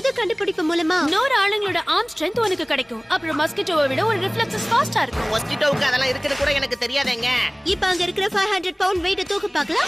புது கண்டுபிடிப்பு மூலமா இன்னொரு ஆளுங்களோட ஆர்ம் ஸ்ட்ரென்த் உனக்கு கிடைக்கும். அப்புறம் மஸ்கிட்டோவை விட ஒரு ரிஃப்ளெக்ஸஸ் ஃபாஸ்டா இருக்கும். மொஸ்கிட்டோவுக்கு அதெல்லாம் இருக்குன்னு கூட எனக்கு தெரியாதேங்க. இப்ப அங்க இருக்கிற ஃபைவ் ஹண்ட்ரட் பவுண்ட் வெயிட்ட தூக்க பார்க்கலாம்.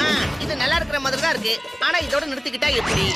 ஆ, இது நல்லா இருக்கிற மாதிரி தான் இருக்கு. ஆனா இதோட நிறுத்திக்கிட்டா எப்படி?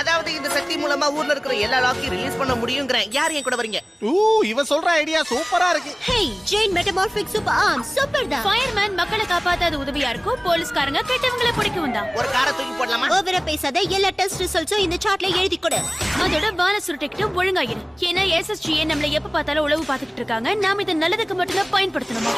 அதாவது இந்த சக்தி மூலமா ஊர்ல இருக்கிற எல்லா லாக்கையும் ரிலீஸ் பண்ண முடியுங்கிறேன் யார் என் கூட வரீங்க? ஊ இவ சொல்ற ஐடியா சூப்பரா இருக்கு. ஹே ஜெயின் மெட்டமார்பிக் சூப்பர் ஆர்ம் சூப்பர் தான். ஃபயர்மேன் மக்களை காப்பாத்த அது உதவியா இருக்கும். போலீஸ்காரங்க கெட்டவங்களை பிடிக்கவும் தான். ஒரு காரை தூக்கி போடலாமா? ஓவரா பேசாத எல்லா டெஸ்ட் ரிசல்ட்ஸும் இந்த சார்ட்ல எழுதி கொடு. அதோட வான சுருட்டிக்கிட்டு ஒழுங்காயிரு. ஏன்னா எஸ்எஸ்ஜிஏ நம்மள எப்ப பார்த்தாலும் உளவு பார்த்துக்கிட்டு இருக்காங்க. நாம இதை நல்லதுக்கு மட்டும்தான் பயன்படுத்தணுமா?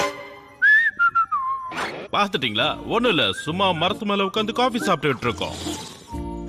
பாத்துட்டீங்களா ஒண்ணும் இல்ல. சும்மா மரத்து மேல உட்காந்து காஃபி சாப்பிட்டுட்டு இருக்கோம்.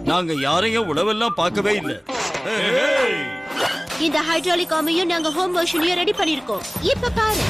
நாங்க யாரையும் உழவெல்லாம் பார்க்கவே இல்லை. இந்த ஹைட்ராலிக் ஆமையும் நாங்க ஹோம் வெர்ஷனையும் ரெடி பண்ணிருக்கோம். இப்ப பாரு.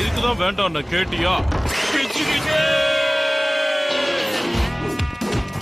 இதுக்குதான் வேண்டாம் கேட்டியா?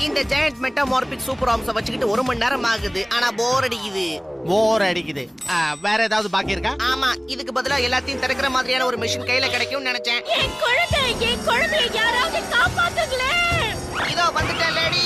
இந்த ஜெயண்ட் மெட்டாமார்பிக் சூப்பர் ஆம்ஸ வச்சுக்கிட்டு ஒரு மணி நேரம் ஆகுது. ஆனா போர் அடிக்குது. போர் அடிக்குது. வேற ஏதாவது பாக்கி இருக்கா? ஆமா இதுக்கு பதிலா எல்லாத்தையும் திறக்கிற மாதிரியான ஒரு மிஷின் கையில கிடைக்கும்னு நினைச்சேன். என் குழந்தை என் குழந்தைய யாராவது காப்பாத்துங்களே! இதோ வந்துட்டேன் லேடி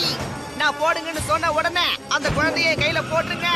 நான் போடுங்கன்னு சொன்ன உடனே அந்த குழந்தைய கையில போட்டுருங்க.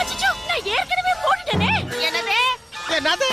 அச்சச்சோ, நான் ஏற்கனவே போட்டுட்டேனே! என்னது? என்னது?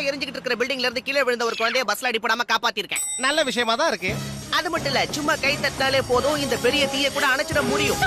கையால எரிஞ்சுக்கிட்டு இருக்கிற பில்டிங்ல இருந்து கீழே விழுந்த ஒரு குழந்தைய பஸ்ல அடிப்படாம காப்பாத்திருக்கேன். நல்ல விஷயமா தான் இருக்கு. அது மட்டும் இல்ல சும்மா கை தட்டினாலே போதும் இந்த பெரிய தீய கூட அணைச்சிட முடியும்.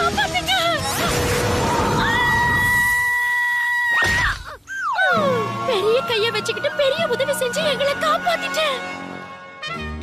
பெரிய கைய வச்சுக்கிட்டு பெரிய உதவி செஞ்சு எங்களை காப்பாத்திட்டேன்.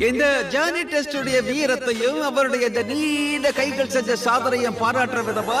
இந்த ஜானி டெஸ்டுடைய வீரத்தையும் அவருடைய இந்த நீண்ட கைகள் செஞ்ச சாதனையும் பாராட்டுற விதமா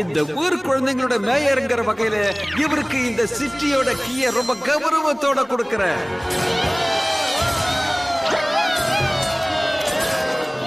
இந்த ஊர் குழந்தைங்களோட மேயருங்கிற வகையில இவருக்கு இந்த சிட்டியோட கீய ரொம்ப கௌரவத்தோட கொடுக்கிறேன்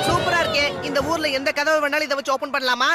சூப்பரா இருக்கே. இந்த ஊர்ல எந்த கதவை வேணாலும் இதை வச்சு ஓபன் பண்ணலாமா?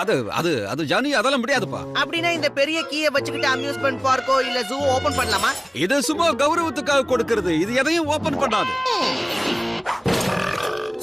அது அது அது ஜானி அதெல்லாம் முடியாதுப்பா. அப்படின்னா இந்த பெரிய கீயை வச்சுக்கிட்டு அம்யூஸ்மெண்ட் பார்க்கோ இல்ல ஜூ ஓபன் பண்ணலாமா? இது சும்மா கௌரவத்துக்காக கொடுக்கிறது. இது எதையும் ஓபன் பண்ணாது.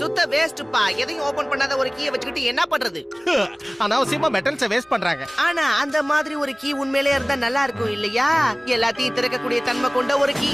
சுத்த வேஸ்ட்ப்பா எதையும் ஓபன் பண்ணாத ஒரு கீயை வச்சுக்கிட்டு என்ன பண்றது? அனாவசியமா மெட்டல்ஸை வேஸ்ட் பண்றாங்க. ஆனா அந்த மாதிரி ஒரு கீ உண்மையிலே இருந்தா நல்லா இருக்கும் இல்லையா? எல்லாத்தையும் திறக்கக்கூடிய தன்மை கொண்ட ஒரு கீ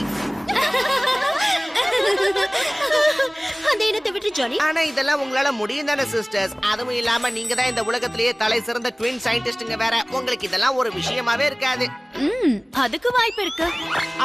அந்த இனத்தை விட்டு ஜானி. ஆனா இதெல்லாம் உங்களால முடியும் தானே சிஸ்டர்ஸ் அதுவும் இல்லாம நீங்க தான் இந்த உலகத்திலேயே தலை சிறந்த ட்வின் சயின்டிஸ்டுங்க வேற. உங்களுக்கு இதெல்லாம் ஒரு விஷயமாவே இருக்காது. ம் அதுக்கு வாய்ப்பு இருக்கு.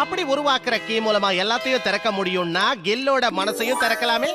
அப்படி உருவாக்குற கீ மூலமா எல்லாத்தையும் திறக்க முடியும்னா கில்லோட மனசையும் திறக்கலாமே.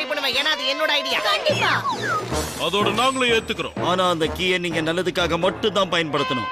ட்ரை பண்ணுவேன். ஏன்னா அது என்னோட ஐடியா கண்டிப்பா. அதோட நாங்களும் ஏத்துக்கிறோம். ஆனா அந்த கீயை நீங்க நல்லதுக்காக மட்டும் தான் பயன்படுத்தணும்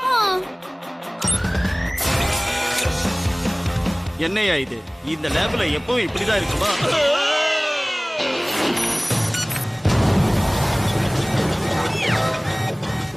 என்னையா இது? இந்த லேப்ல எப்பவும் இப்படிதான் இருக்குமா?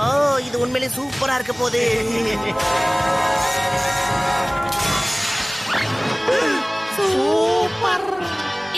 ஓ இது உண்மையிலேயே சூப்பரா இருக்க போகுது.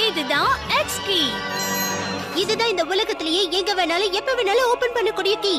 இதுதான் எக்ஸ் கீ இதுதான் இந்த உலகத்திலேயே எங்க வேணாலும் எப்ப வேணாலும் ஓபன் பண்ணக்கூடிய கீ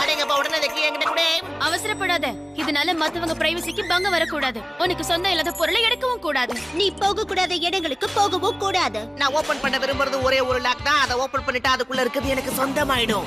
அடேங்கப்பா உடனே இந்த கீ என்கிட்ட கூட. அவசரப்படாத. இதனால மத்தவங்க பிரைவசிக்கு பங்கம் வரக்கூடாது. உனக்கு சொந்தம் இல்லாத பொருளை எடுக்கவும் கூடாது. நீ போக கூடாத இடங்களுக்கு போகவும் கூடாது. நான் ஓபன் பண்ண விரும்புறது ஒரே ஒரு லாக் தான். அதை ஓபன் பண்ணிட்டா அதுக்குள்ள இருக்கிறது எனக்கு சொந்தமாயிடும்.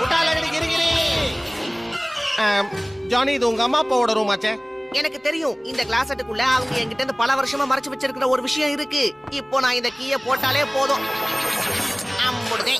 முட்டாளர்கள் கிரிகிரி ஆம், ஜானி இது உங்க அம்மா அப்பாவோட ரூம் ஆச்சே? எனக்கு தெரியும் இந்த கிளாஸ் செட்டுக்குள்ள அவங்க என்கிட்ட இருந்து பல வருஷமா மறைச்சு வச்சிருக்கிற ஒரு விஷயம் இருக்கு. இப்போ நான் இந்த கீயை போட்டாலே போதும். அம்புடுதே.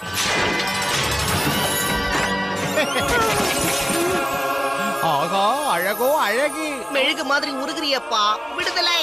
ஆகா அழகோ அழகி. மெழுகு மாதிரி உருகிறியப்பா. விடுதலை.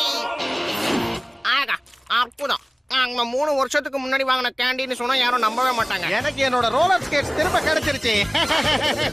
ஆகா அற்புதம் நம்ம மூணு வருஷத்துக்கு முன்னாடி வாங்கின கேண்டீன்னு சொன்னா யாரும் நம்பவே மாட்டாங்க. எனக்கு என்னோட ரோலர் ஸ்கேட்ஸ் திரும்ப கிடைச்சிருச்சு.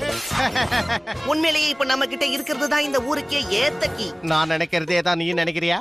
உண்மையிலேயே இப்ப நம்ம கிட்ட இருக்கிறது தான் இந்த ஊருக்கே ஏத்த கீ நான் நினைக்கிறதே தான் நீ நினைக்கிறியா?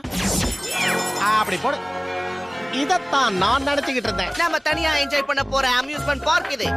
ஆ, அப்படி போடு. இதத்தான் நான் நினைச்சுக்கிட்டு இருந்தேன். நாம தனியா என்ஜாய் பண்ண போற அம்யூஸ்மெண்ட் பார்க் இது.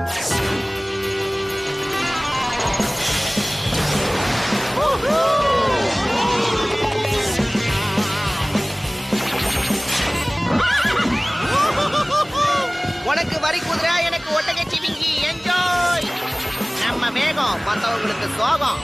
நம்ம வேகம் மத்தவங்களுக்கு சோகம்.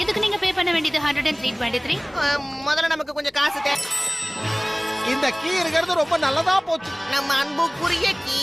இதுக்கு நீங்க பே பண்ண வேண்டியது hundred and three twenty three முதல்ல நமக்கு கொஞ்சம் காசு தே இந்த கீ இருக்கிறது ரொம்ப நல்லதா போச்சு. நம்ம அன்புக்குரிய கீ.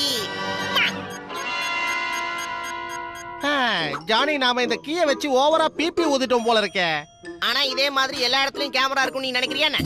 ஜானி நாம இந்த கீயை வச்சு ஓவரா பிபி ஊதிட்டோம் போல இருக்கே. ஆனா இதே மாதிரி எல்லா இடத்துலயும் கேமரா இருக்கும் நீ நினைக்கிறியா என்ன?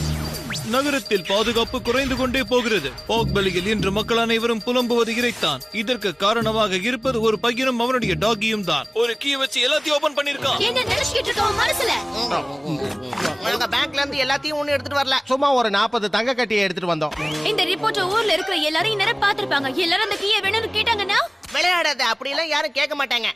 நகரத்தில் பாதுகாப்பு குறைந்து கொண்டே போகிறது பாக்பலியில் இன்று மக்கள் அனைவரும் புலம்புவது இறைத்தான் இதற்கு காரணமாக இருப்பது ஒரு பையனும் அவனுடைய டாகியும் தான் ஒரு கீயை வச்சு எல்லாத்தையும் ஓபன் பண்ணிருக்கான் நாங்க பேங்க்ல இருந்து எல்லாத்தையும் ஒண்ணு எடுத்துட்டு வரல சும்மா ஒரு நாற்பது தங்க கட்டியை எடுத்துட்டு வந்தோம் இந்த ரிப்போர்ட் ஊர்ல இருக்கிற எல்லாரும் இந்நேரம் பாத்திருப்பாங்க எல்லாரும் அந்த கீயை வேணும்னு கேட்டாங்கன்னா விளையாடாத அப்படிலாம் யாரும் கேட்க மாட்டாங்க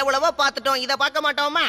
எவ்வளவோ பார்த்துட்டோம். இத பார்க்க மாட்டோமா?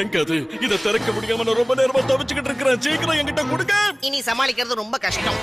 எங்க அது இத திறக்க முடியாம நான் ரொம்ப நேரமா தவிச்சுக்கிட்டு இருக்கிறேன். சீக்கிரம் என்கிட்ட கொடுங்க. இனி சமாளிக்கிறது ரொம்ப கஷ்டம்.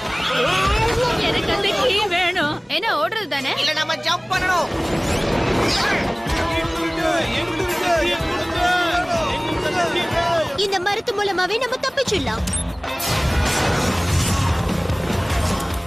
எனக்கு அந்த கீ வேணும். என்ன ஓடுறது தானே? இல்ல நம்ம ஜம்ப் பண்ணணும். இந்த மருத்து மூலமாவே நம்ம தப்பிச்சிடலாம்.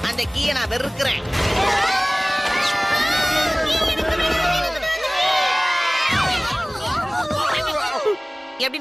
அந்த கீயை நான் வெறுக்கிறேன்.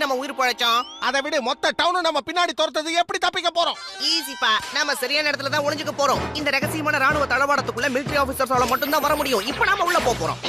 நம்ம உயிர் பழைச்சோம். அதை விட மொத்த டவுனும் நம்ம பின்னாடி துரத்தது. எப்படி தப்பிக்க போறோம்? ஈஸிப்பா நாம சரியான இடத்துல தான் ஒளிஞ்சுக்க போறோம். இந்த ரகசியமான ராணுவ தளவாடத்துக்குள்ள மிலிட்டரி ஆபீசர்ஸால மட்டும் தான் வர முடியும். இப்போ நாம உள்ள போக போறோம்.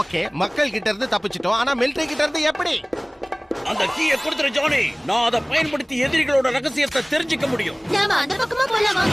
ஓகே மக்கள் கிட்ட இருந்து தப்பிச்சிட்டோம். ஆனா மிலிட்டரி கிட்ட இருந்து எப்படி? அந்த கீயை கொடுத்துரு ஜானி நான் அதை பயன்படுத்தி எதிரிகளோட ரகசியத்தை தெரிஞ்சுக்க முடியும். நாம அந்த பக்கமா போலாமா.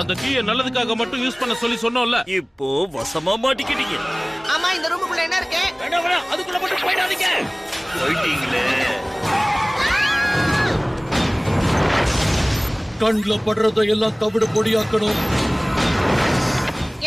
அந்த கீயை நல்லதுக்காக மட்டும் யூஸ் பண்ண சொல்லி சொன்னோம்ல. இப்போ வசமா மாட்டிக்கிட்டீங்க. ஆமா இந்த ரூமுக்குள்ள என்ன இருக்கு? வேண்டாம் வேண்டாம் அதுக்குள்ள மட்டும் போயிடாதீங்க. போயிட்டீங்களே. கண்ல படுறத எல்லாம் தவிடு பொடியாக்கணும்.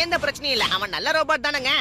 எந்த பிரச்சனையும் இல்ல. அவன் நல்ல ரோபோட் தானங்க.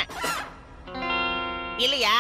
இல்லையா?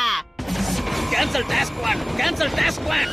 Cancel task one cancel task one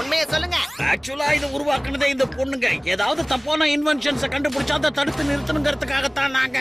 உண்மையை சொல்லுங்க. ஆக்சுவலா இது உருவாக்குனதே இந்த பொண்ணுங்க. ஏதாவது தப்பான இன்வென்ஷன்ஸ கண்டுபிடிச்சா அதை தடுத்து நிறுத்தணுங்கிறதுக்காகத்தான் நாங்க.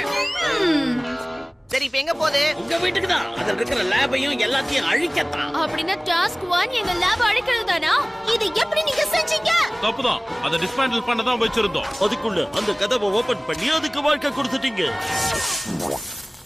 சரி இப்ப எங்க போகுது? உங்க வீட்டுக்கு தான். அதுல இருக்கிற லேபையும் எல்லாத்தையும் அழிக்கத்தான். அப்படின்னா டாஸ்க் ஒன் எங்க லேப் அழிக்கிறது தானா? இது எப்படி நீங்க செஞ்சீங்க? தப்புதான். அதை டிஸ்மேண்டில் பண்ண தான் வச்சிருந்தோம். அதுக்குள்ள அந்த கதவை ஓபன் பண்ணி அதுக்கு வாழ்க்கை கொடுத்துட்டீங்க.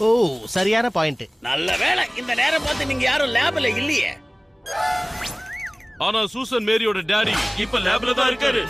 ஓ சரியான பாயிண்ட் நல்ல வேளை. இந்த நேரம் பார்த்து நீங்க யாரும் லேப்ல இல்லையே. ஆனா சூசன் மேரியோட டாடி இப்ப லேப்ல தான் இருக்காரு.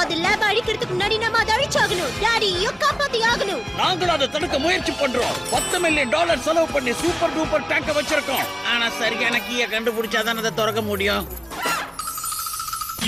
அது லேப் அழிக்கிறதுக்கு முன்னாடி நம்ம அதை அழிச்சாகணும். டாடியையும் காப்பாத்தி ஆகணும். நாங்களும் அதை தடுக்க முயற்சி பண்றோம். பத்து மில்லியன் டாலர் செலவு பண்ணி சூப்பர் டூப்பர் டேங்க வச்சிருக்கோம். ஆனா சரியான கீயை கண்டுபிடிச்சாதான் அதை திறக்க முடியும்.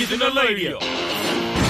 இது நல்ல ஐடியா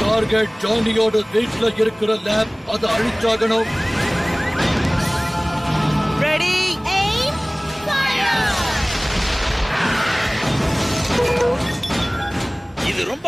டார்கெட் ஜானியோட வீட்ல இருக்கிற லேப் அதை அழிச்சாகணும்.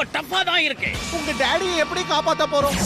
ரொம்ப டஃபா தான் இருக்கு. உங்க டாடியை எப்படி காப்பாத்த போறோம்?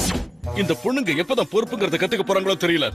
இந்த பொண்ணுங்க எப்பதான் பொறுப்புங்கிறத கத்துக்க போறாங்களோ தெரியல.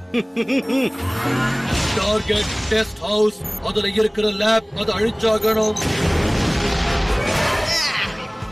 டார்கெட் டெஸ்ட் ஹவுஸ் அதுல இருக்கிற லேப் அதை அழிச்சாகணும்.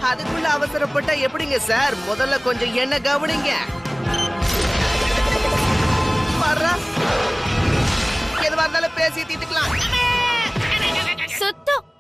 அதுக்குள்ள அவசரப்பட்டா எப்படிங்க சார்? முதல்ல கொஞ்சம் என்ன கவனிங்க. எதுவா இருந்தாலும் பேசி தீர்த்துக்கலாம்.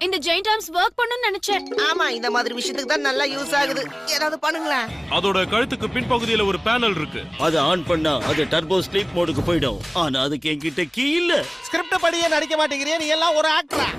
இந்த ஜெயின் டாம்ஸ் ஒர்க் பண்ணணும்னு நினைச்சேன். ஆமா இந்த மாதிரி விஷயத்துக்கு தான் நல்லா யூஸ் ஆகுது. ஏதாவது பண்ணுங்களேன். அதோட கழுத்துக்கு பின்பகுதியில ஒரு பேனல் இருக்கு. அதை ஆன் பண்ணா அது டர்போ ஸ்லீப் மோடுக்கு போயிடும். ஆனா அதுக்கு என்கிட்ட கீ இல்ல. ஸ்கிரிப்ட் படியே நடிக்க மாட்டேங்கிறியா நீ எல்லாம் ஒரு ஆக்டரா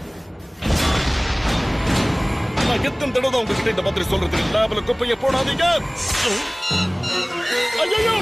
நான் எத்தனை தடவை உங்ககிட்ட இந்த மாதிரி சொல்றது? லேப்ல குப்பைய போடாதீங்க. ஐயோ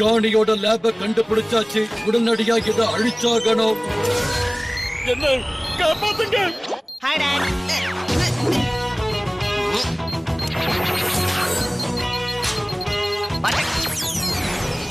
ஜானியோட லேப கண்டுபிடிச்சாச்சு. உடனடியா இதை அழிச்சாகணும். என்ன? காப்பாத்துங்க! ஹாய் டாட்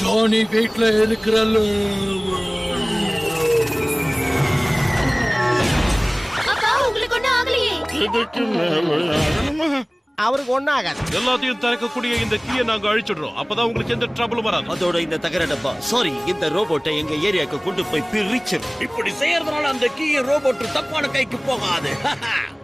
ஜானி வீட்ல இருக்கிற அப்பா உங்களுக்கு ஒண்ணும் ஆகலையே அவருக்கு ஆகாது எல்லாத்தையும் திறக்கக்கூடிய இந்த கீயை நாங்க அழிச்சிடுறோம். அப்பதான் உங்களுக்கு எந்த ட்ரபிளும் வராது. அதோட இந்த தகர டப்பா சாரி இந்த ரோபோட்டை எங்க ஏரியாக்கு கொண்டு போய் பிரிச்சிடும் இப்படி செய்யறதுனால அந்த கீ ரோபோட் தப்பான கைக்கு போகாது.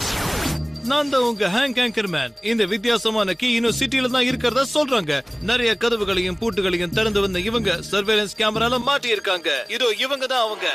நான் தான் உங்க ஹேங் கேங்கர் மேன். இந்த வித்தியாசமான கீ இன்னும் சிட்டில தான் இருக்கிறதா சொல்றாங்க. நிறைய கதவுகளையும் பூட்டுகளையும் திறந்து வந்த இவங்க சர்வேலன்ஸ் கேமரால மாட்டி இருக்காங்க இதோ இவங்க தான் அவங்க.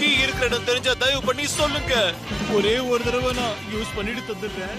கீ இருக்கிற இடம் தெரிஞ்சா தயவு பண்ணி சொல்லுங்க. ஒரே ஒரு தடவை நான் யூஸ் பண்ணிட்டு தந்துடுறேன்.